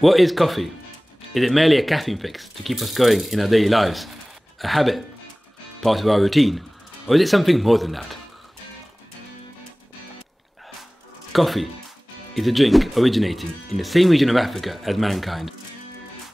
What is coffee? Is it merely a caffeine fix to keep us going in our daily lives? A habit? Part of our routine? Or is it something more than that? Coffee is a drink originating in the same region of Africa as mankind.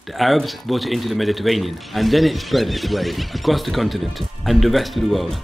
The Arabs brought it into the Mediterranean and then it spread its way across the continent and the rest of the world,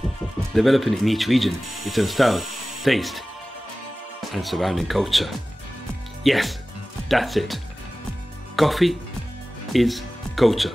developing in each region its own style, taste, and surrounding culture. Yes, that's it. Coffee is culture.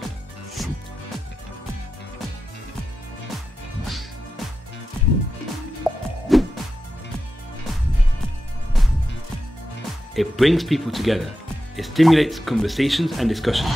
It brings people together. It stimulates conversations and discussions.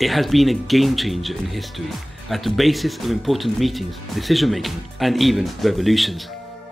It has been a game changer in history at the basis of important meetings, decision making, and even revolutions.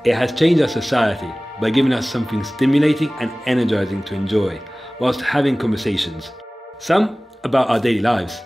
It has changed our society by giving us something stimulating and energizing to enjoy whilst having conversations. Some about our daily lives,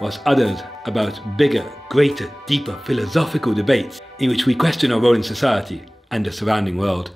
whilst others about bigger, greater, deeper philosophical debates in which we question our role in society and the surrounding world.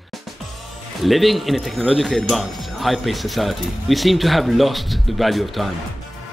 Living in a technologically advanced, high-paced society, we seem to have lost the value of time.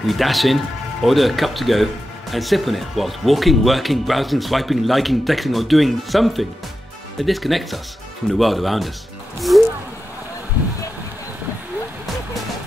We dash in, order a cup to go, and sip on it whilst walking, working, browsing, swiping, liking, texting, or doing something that disconnects us from the world around us.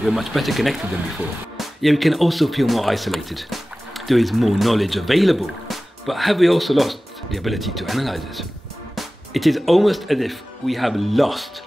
We're much better connected than before, yet we can also feel more isolated. There is more knowledge available, but have we also lost the ability to analyze it? It is almost as if we have lost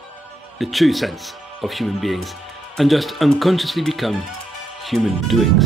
the true sense of human beings and just unconsciously become human doings.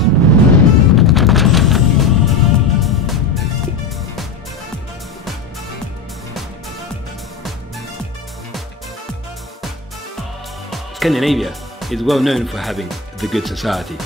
Scandinavia is well known for having the good society.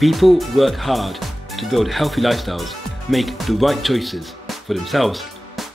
People work hard to build healthy lifestyles, make the right choices for themselves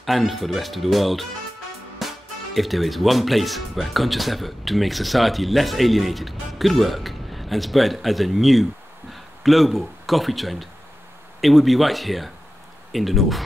and for the rest of the world. If there is one place where conscious effort to make society less alienated could work and spread as a new global coffee trend, it would be right here in the North.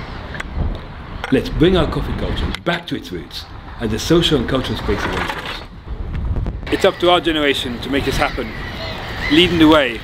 Let's bring our coffee culture back to its roots as a social and cultural space around us. It's up to our generation to make this happen, leading the way,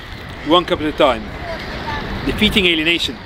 one cup at a time, defeating alienation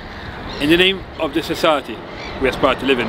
in the name of the society we aspire to live in.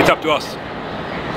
It's up to us,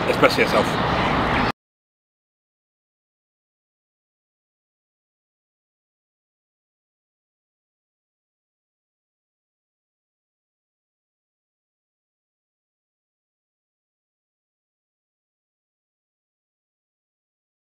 espresso yourself.